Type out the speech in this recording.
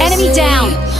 Enemy down!